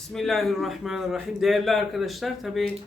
Bismillahirrahmanirrahim. Değerli arkadaşlar, tabii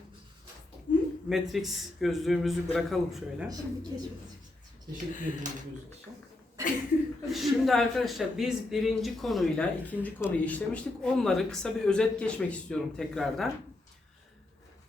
Matrix gözlüğümüzü bırakalım şöyle. Şimdi. Teşekkür ederim gözlük. Şimdi arkadaşlar biz birinci konuyla ikinci konuyu işlemiştik. Onları kısa bir özet geçmek istiyorum tekrardan.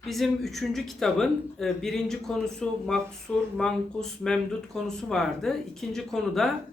Bizim üçüncü kitabın e, birinci konusu maksur, mankus, memdut konusu vardı. İkinci konuda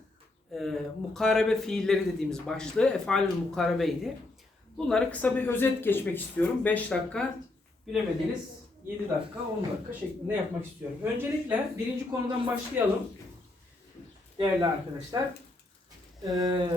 e, mukarebe fiilleri dediğimiz başlığı efalül mukarebeydi. Bunları kısa bir özet geçmek istiyorum. 5 dakika bilemediniz 7 dakika 10 dakika şeklinde yapmak istiyorum. Öncelikle birinci konudan başlayalım. Değerli arkadaşlar. Ee,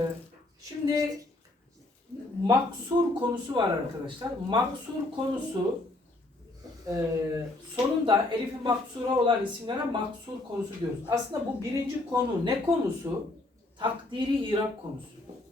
şimdi maksur konusu var arkadaşlar. Maksur konusu e, sonunda elifi maksura olan isimlere maksur konusu diyoruz. Aslında bu birinci konu ne konusu? Takdiri irab konusu.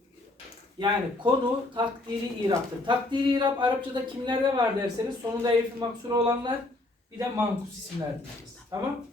Yani konu takdiri iraptır. Takdiri irap Arapçada kimlerde var derseniz sonunda elifi maksura olanlar bir de mankus isimler diyeceğiz. Tamam?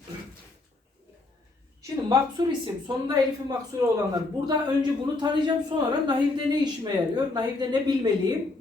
Şimdi maksur isim sonunda elifi maksura olanlar. Burada önce bunu tanıyacağım sonra nahivde ne işime yarıyor? Nahivde ne bilmeliyim?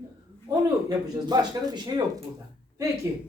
Onu yapacağız. Başka da bir şey yok burada. Peki.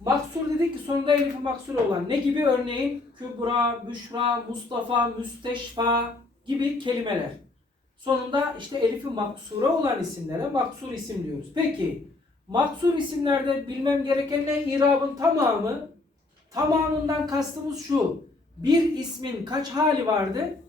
Maksur dedik ki sonunda elifi maksura olan ne gibi örneğin? Kübra, Büşra, Mustafa, Müsteşfa gibi kelimeler. Sonunda işte elifi maksura olan isimlere maksur isim diyoruz. Peki maksur isimlerde bilmem gereken ne? İrabın tamamı. Tamamından kastımız şu. Bir ismin kaç hali vardı?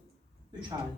Üç hali.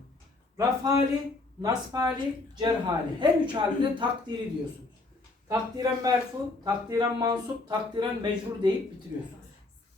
Raf hali, nasb hali, cer hali. Her üç halinde takdiri diyorsunuz. Takdiren merfu, takdiren mansup, takdiren mecrur deyip bitiriyorsunuz.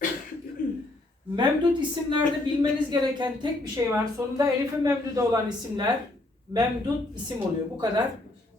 Memdut isimlerde bilmeniz gereken tek bir şey var. Sonunda elifi memdude olan isimler memdut isim oluyor. Bu kadar.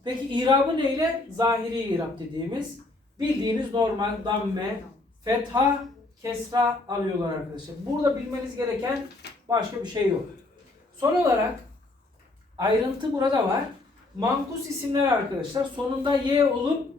Peki irabı neyle? Zahiri irab dediğimiz. Bildiğiniz normal damme, fetha, kesra alıyorlar arkadaşlar. Burada bilmeniz gereken başka bir şey yok. Son olarak ayrıntı burada var. Mankus isimler arkadaşlar sonunda y olup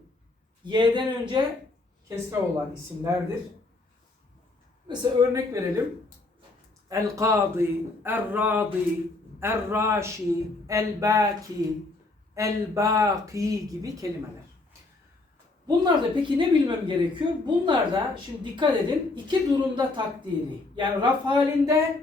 y'den önce kesra olan isimlerdir. Mesela örnek verelim. El-Kadi, Er-Radi, Er-Raşi, El-Baki, El-Baki gibi kelimeler. Bunlarda peki ne bilmem gerekiyor? Bunlarda şimdi dikkat edin iki durumda takdiri. Yani raf halinde,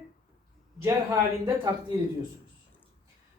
cer halinde takdir ediyorsunuz.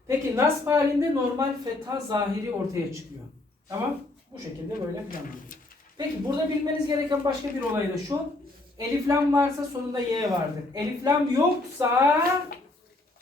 Peki nasb halinde normal fetha zahiri ortaya çıkıyor. Tamam? Bu şekilde böyle planlanıyor. Peki burada bilmeniz gereken başka bir olay da şu. Eliflam varsa sonunda y vardır. Eliflam yoksa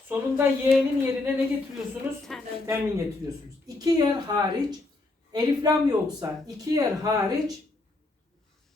sonunda y'nin yerine ne getiriyorsunuz? Tenvin getiriyorsunuz. İki yer hariç eliflam yoksa iki yer hariç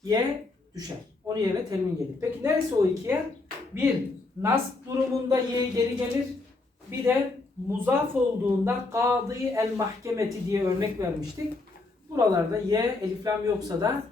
y düşer. Onun yerine tenvin gelir. Peki neresi o iki yer? Bir, nasb durumunda y geri gelir. Bir de muzaf olduğunda kadı el mahkemeti diye örnek vermiştik. Buralarda y eliflam yoksa da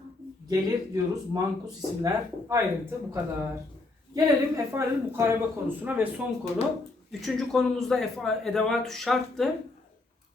gelir diyoruz. Mankus isimler ayrıntı bu kadar. Gelelim efalül mukarebe konusuna ve son konu. Üçüncü konumuzda edevatü şarttı.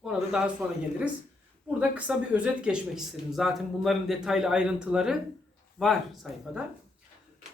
Ona da daha sonra geliriz. Burada kısa bir özet geçmek istedim. Zaten bunların detaylı ayrıntıları var sayfada.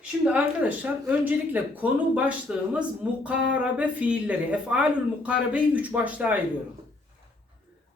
Şimdi arkadaşlar öncelikle konu başlığımız mukarabe fiilleri. Efalül mukarebeyi üç başlığa ayırıyorum.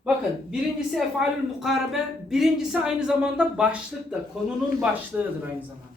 Bakın birincisi efalül mukarebe, birincisi aynı zamanda başlık da konunun başlığıdır aynı zamanda.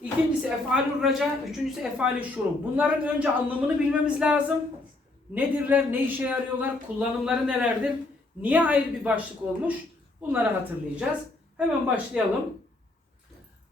İkincisi efalül raca, üçüncüsü efalül şurum. Bunların önce anlamını bilmemiz lazım. Nedirler, ne işe yarıyorlar, kullanımları nelerdir? Niye ayrı bir başlık olmuş? Bunları hatırlayacağız. Hemen başlayalım.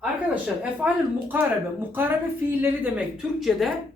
Arkadaşlar efalül mukarebe, mukarebe fiilleri demek Türkçe'de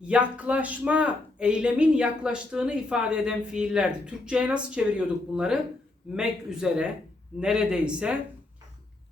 yaklaşma, eylemin yaklaştığını ifade eden fiillerdi. Türkçe'ye nasıl çeviriyorduk bunları? Mek üzere, neredeyse,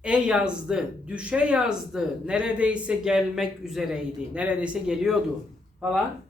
e yazdı, düşe yazdı, neredeyse gelmek üzereydi, neredeyse geliyordu falan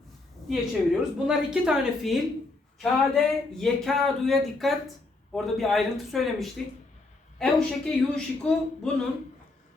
diye çeviriyoruz. Bunlar iki tane fiil. Kade, yekaduya dikkat. Orada bir ayrıntı söylemiştik. Evşeke yuşiku bunun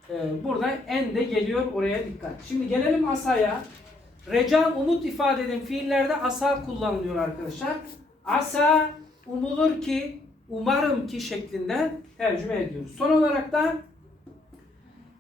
e, burada en de geliyor oraya dikkat. Şimdi gelelim asaya. Reca umut ifade eden fiillerde asa kullanılıyor arkadaşlar. Asa umulur ki, umarım ki şeklinde tercüme ediyoruz. Son olarak da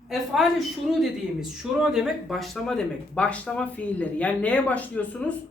efali şuru dediğimiz, şuru demek başlama demek. Başlama fiilleri. Yani neye başlıyorsunuz?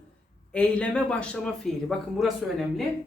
Eyleme başlama fiili. Bakın burası önemli.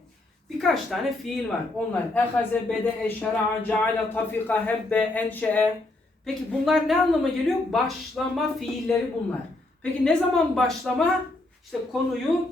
Birkaç tane fiil var. Onlar ehaze, bede, şera'a, ceale, tafika, hebbe, enşe'e. Peki bunlar ne anlama geliyor? Başlama fiilleri bunlar. Peki ne zaman başlama? İşte konuyu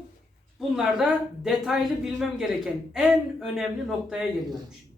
bunlarda detaylı bilmem gereken en önemli noktaya geliyorum şimdi.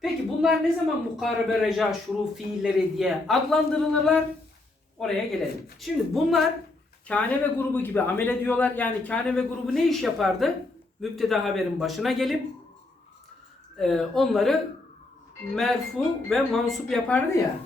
Peki bunlar ne zaman mukarebe, reca, şuru fiilleri diye adlandırılırlar? Oraya gelelim. Şimdi bunlar kâne ve grubu gibi amel ediyorlar. Yani kâne ve grubu ne iş yapardı? Müpteda haberin başına gelip e, onları merfu ve mansup yapardı ya.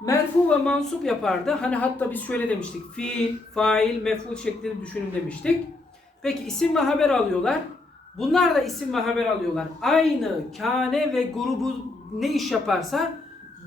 Merfu ve mansup yapardı. Hani hatta biz şöyle demiştik. Fiil, fail, mef'ul şeklinde düşünün demiştik. Peki isim ve haber alıyorlar. Bunlar da isim ve haber alıyorlar. Aynı kâne ve grubu ne iş yaparsa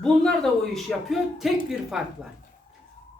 bunlar da o iş yapıyor. Tek bir fark var.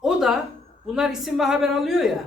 O da bunlar isim ve haber alıyor ya.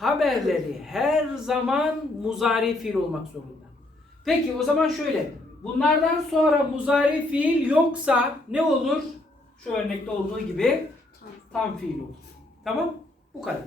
Haberleri her zaman muzari fiil olmak zorunda. Peki o zaman şöyle. Bunlardan sonra muzari fiil yoksa ne olur? Şu örnekte olduğu gibi tam fiil olur. Tamam? Bu kadar.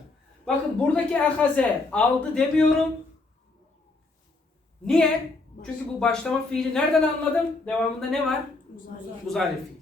Bakın buradaki ahaze aldı demiyorum. Niye? Çünkü bu başlama fiili nereden anladım? Devamında ne var? Muzari fiil.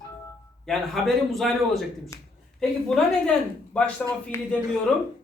Yani haberi muzari olacak demiş. Peki buna neden başlama fiili demiyorum?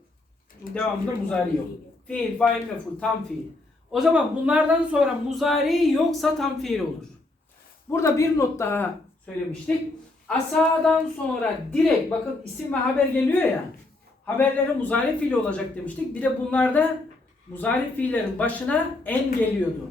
Çünkü devamında muzari yok. Fiil, fail, meful, tam fiil. O zaman bunlardan sonra muzari yoksa tam fiil olur. Burada bir not daha söylemiştik. Asadan sonra direkt bakın isim ve haber geliyor ya. Haberleri muzari fiili olacak demiştik. Bir de bunlarda muzari fiillerin başına en geliyordu.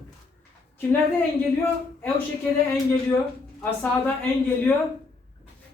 Kimlerde en geliyor? Evşeke'de en geliyor. Asada en geliyor.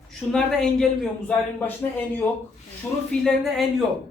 Şunlarda en gelmiyor. Muzari'nin başına en yok. Şuru fiillerinde en yok.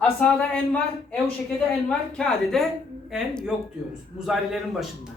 Asada en var. Evşeke'de en var. Kade'de en yok diyoruz. Muzarilerin başında.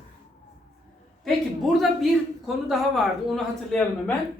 Peki burada bir konu daha vardı. Onu hatırlayalım hemen.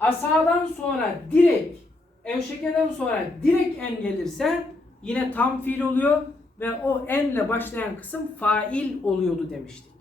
Asadan sonra direkt evşekeden sonra direkt en gelirse yine tam fiil oluyor ve o enle başlayan kısım fail oluyordu demiştik.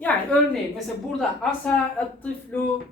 Yani örneğin mesela burada asa at-tiflu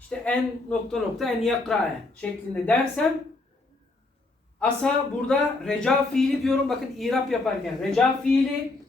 işte en nokta nokta en yakra'e şeklinde dersem asa burada reca fiili diyorum. Bakın irap yaparken reca fiili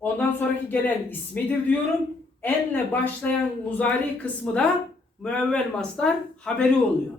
ondan sonraki gelen ismidir diyorum. Enle başlayan muzari kısmı da müevvel mastar haberi oluyor.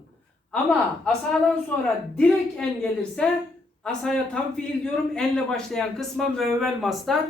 Ama asadan sonra direkt en gelirse asaya tam fiil diyorum. Enle başlayan kısma müevvel mastar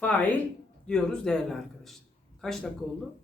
fail diyoruz değerli arkadaşlar. Kaç dakika oldu?